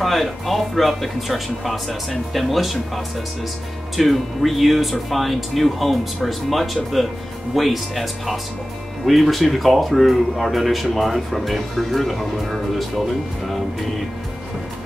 tried all throughout the construction process and demolition processes to reuse or find new homes for as much of the waste as possible. We received a call through our donation line from Abe Kruger, the homeowner of this building. Um, he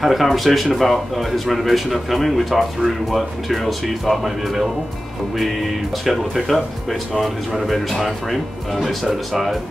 had a conversation about uh, his renovation upcoming. We talked through what materials he thought might be available. We scheduled a pickup based on his renovator's time frame. Uh, they set it aside.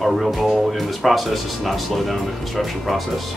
Our real goal in this process is to not slow down the construction process.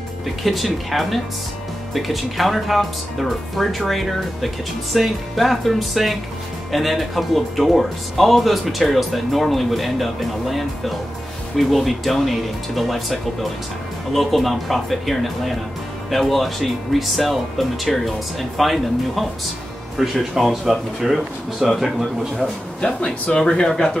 The kitchen cabinets, the kitchen countertops, the refrigerator, the kitchen sink, bathroom sink, and then a couple of doors. All of those materials that normally would end up in a landfill, we will be donating to the Lifecycle Building Center, a local nonprofit here in Atlanta that will actually resell the materials and find them new homes. Appreciate your comments about the material. Let's uh, take a look at what you have. Definitely. So over here I've got the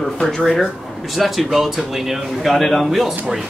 refrigerator, which is actually relatively new, and we've got it on wheels for you.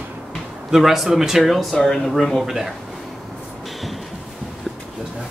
The rest of the materials are in the room over there. Just now.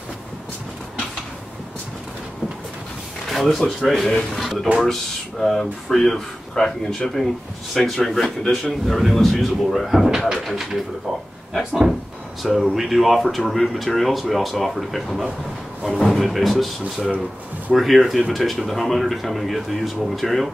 Oh, this looks great, Dave. The doors uh, free of cracking and chipping. Sinks are in great condition. Everything looks usable. Right? Happy to have it. Thanks again for the call. Excellent. So we do offer to remove materials. We also offer to pick them up on a limited basis. And so we're here at the invitation of the homeowner to come and get the usable material.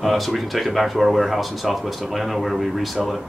Uh, so we can take it back to our warehouse in Southwest Atlanta where we resell it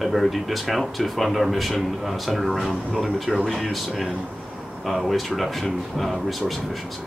at very deep discount to fund our mission uh, centered around building material reuse and uh, waste reduction, uh, resource efficiency.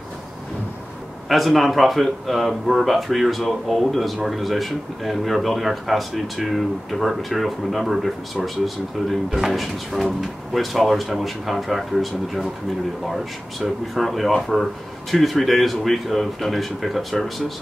As a nonprofit, uh, we're about three years old as an organization, and we are building our capacity to divert material from a number of different sources, including donations from waste haulers, demolition contractors, and the general community at large. So we currently offer two to three days a week of donation pickup services.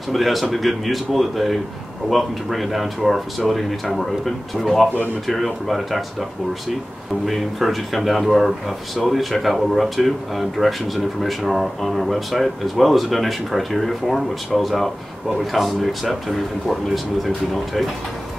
Somebody has something good and usable that they are welcome to bring it down to our facility anytime we're open. We will offload the material, provide a tax deductible receipt. We encourage you to come down to our uh, facility, check out what we're up to. Uh, directions and information are on our website, as well as a donation criteria form, which spells out what we commonly accept and importantly some of the things we don't take.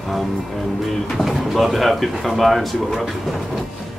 Um, and we would love to have people come by and see what we're up to.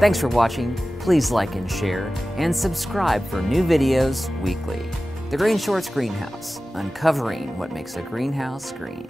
Thanks for watching. Please like and share, and subscribe for new videos weekly. The GreenShortz Greenhouse, uncovering what makes a greenhouse green.